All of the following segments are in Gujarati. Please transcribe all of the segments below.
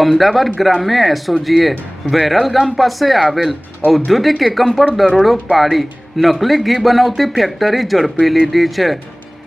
અમદાવાદ ગ્રામ્ય એસઓજીએ વેરાલ ગામ પાસે આવેલ ઔદ્યોગિક એકમ પર દરોડો પાડી નકલી ઘી બનાવતી ફેક્ટરી ઝડપી લીધી છે.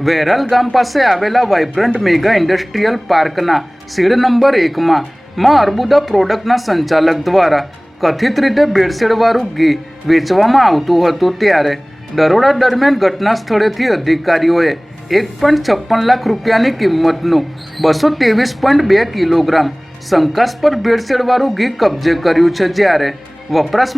વેરાલ ગામ પાસે આવેલા વાઇબ્રન્ટ મેગા ઇન્ડસ્ટ્રીયલ પાર્કના સીડ નંબર એકમાં માં અર્બુદા પ્રોડક્ટના સંચાલક દ્વારા કથિત રીતે ભેળસેળવાળું ઘી વેચવામાં આવતું હતું ત્યારે દરોડા દરમિયાન ઘટના સ્થળેથી અધિકારીઓએ એક પોઈન્ટ છપ્પન લાખ રૂપિયાની કિંમતનું બસો ત્રેવીસ પોઈન્ટ બે કિલોગ્રામ શંકાસ્પદ ભેળસેળવાળું ઘી કબજે કર્યું છે જ્યારે વપરાશ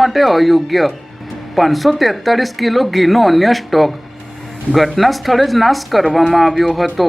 માટે અયોગ્ય પાંચસો તેતાળીસ કિલો ઘીનો અન્ય સ્ટોક ઘટના સ્થળે જ નાશ કરવામાં આવ્યો હતો.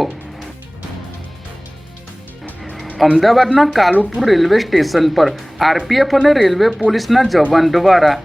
અમદાવાદના કાલુપુર રેલવે સ્ટેશન પર આરપીએફ અને રેલવે પોલીસના જવાન દ્વારા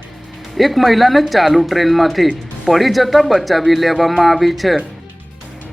એક મહિલાને ચાલુ ટ્રેનમાંથી પડી જતા બચાવી લેવામાં આવી છે.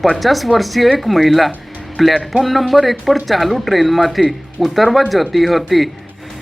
પચાસ વર્ષીય એક મહિલા પ્લેટફોર્મ નંબર એક પર ચાલુ ટ્રેનમાંથી ઉતરવા જતી હતી.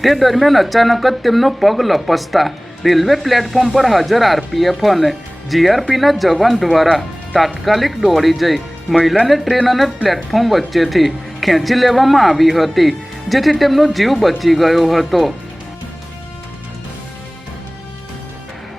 તે દરમિયાન અચાનક જ તેમનો પગ લપસતા રેલવે પ્લેટફોર્મ પર હાજર આરપીએફ અને જીઆરપીના જવાન દ્વારા તાત્કાલિક દોડી જઈ મહિલાને ટ્રેન અને પ્લેટફોર્મ વચ્ચેથી ખેંચી લેવામાં આવી હતી, જેથી તેમનો જીવ બચી ગયો હતો.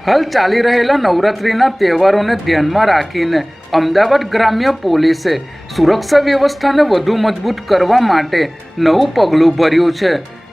હાલ ચાલી રહેલા નવરાત્રિના તહેવારોને ધ્યાનમાં રાખીને અમદાવાદ ગ્રામ્ય પોલીસે સુરક્ષા વ્યવસ્થાને વધુ મજબૂત કરવા માટે નવું પગલું ભર્યું છે,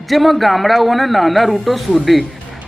જેમાં ગામડાઓને નાના રૂટો સુધી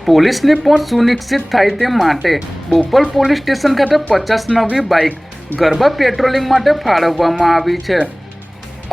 પોલીસની પહોંચ સુનિશ્ચિત થાય તે માટે બોપલ પોલીસ સ્ટેશન ખાતે પચાસ નવી બાઇક ગરબા પેટ્રોલિંગ માટે ફાળવવામાં આવી છે.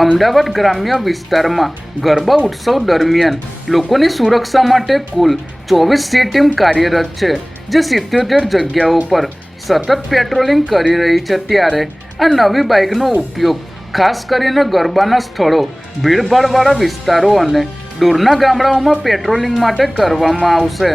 અમદાવાદ ગ્રામ્ય વિસ્તારમાં ગરબા ઉત્સવ દરમિયાન લોકોની સુરક્ષા માટે કુલ ચોવીસ સી ટીમ કાર્યરત છે. જે સિત્યોતેર જગ્યાઓ પર સતત પેટ્રોલિંગ કરી રહી છે ત્યારે આ નવી બાઇકનો ઉપયોગ ખાસ કરીને ગરબાના સ્થળો, ભીડભાડવાળા વિસ્તારો અને દૂરના ગામડાઓમાં પેટ્રોલિંગ માટે કરવામાં આવશે.